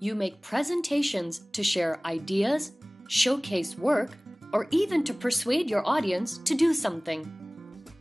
You make presentations to share ideas, showcase work, or even to persuade your audience to do something.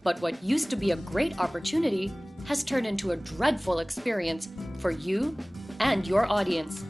But what used to be a great opportunity has turned into a dreadful experience for you and your audience.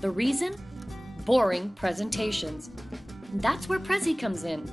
The reason? Boring presentations. That's where Prezi comes in.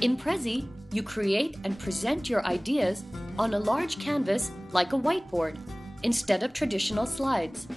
In Prezi, you create and present your ideas on a large canvas like a whiteboard instead of traditional slides.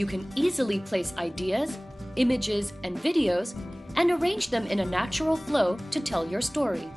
You can easily place ideas, images, and videos and arrange them in a natural flow to tell your story.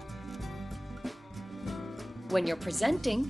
When you're presenting,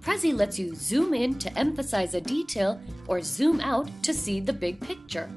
Prezi lets you zoom in to emphasize a detail or zoom out to see the big picture.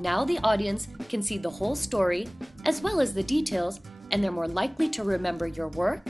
Now the audience can see the whole story as well as the details, and they're more likely to remember your work,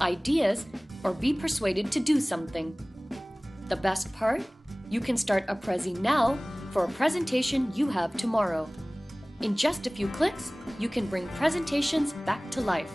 ideas, or be persuaded to do something. The best part? You can start a Prezi now for a presentation you have tomorrow. In just a few clicks, you can bring presentations back to life.